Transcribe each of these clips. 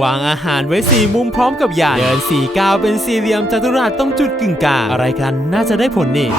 วางอาหารไว้สี่มุมพร้อมกับยานเดินสี่ก้าวเป็นสี่เหลี่ยมจัตุรัสต้องจุดกึ่งกลางอะไรกันน่าจะได้ผลนี่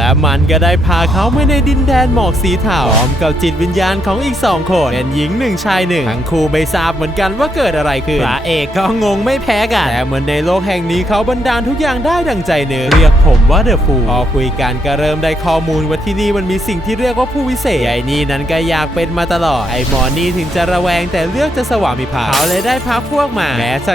และมันก็ได้พาเขาไปในดินแดนหมอกสีเทาพร้อมกับจิตวิญญาณของอีกสองคนเป็นหญิงหนึ่งชายหนึ่งทั้งคู่ไม่ทราบเหมือนกันว่าเกิดอะไรขึ้นพระเอกก็งงไม่แพ้กันแต่เหมือนในโลกแห่งนี้เขาบันดาลทุกอย่างได้ดังใจเนื้อเรียกผมว่าเดอะฟูพอคุยกันก็เริ่มได้ข้อมูลว่าที่นี่มันมีสิ่งที่เรียกว่าผู้วิเศษไอ้นี่นั้นก็อยากเป็นมาตลอดไอ้หมอนี่ถึงจะระแวงแต่เลือกจะสวามิภักดิ์เขาเลยได้พาพวกมาแม้จะ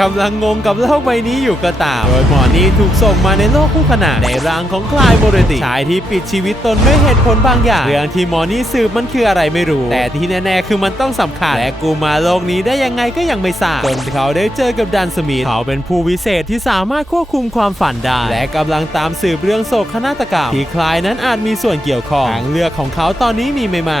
กำลังงงกับโลกใบนี้อยู่ก็ตามโดยหมอนี่ถูกส่งมาในโลกคู่ขนานในร่างของคลายโมเรติชายที่ปิดชีวิตตนด้วยเหตุผลบางอย่าง เรื่องที่หมอนี่สืบมันคืออะไรไม่รู้ แต่ที่แน่ๆคือมันต้องสำคัญ และกูมาโลกนี้ได้ยังไงก็ยังไม่ทราบจนเขาได้เจอกับดันสมิธเขาเป็นผู้วิเศษที่สามารถควบคุมความฝันได้ และกำลังตามสืบเรื่องโศกนาฏกรรมที่คลายนั้นอาจมีส่วนเกี่ยวข้องทางเลือกของเขาตอนนี้มีไม่มา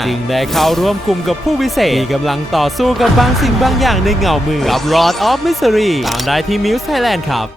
กจึงได้เข้าร่วมกลุ่มกับผู้วิเศษที่กำลังต่อสู้กับบางสิ่งบางอย่างในเงามือกับ Lord of Mystery ตามได้ที่ Muse Thailand ครับ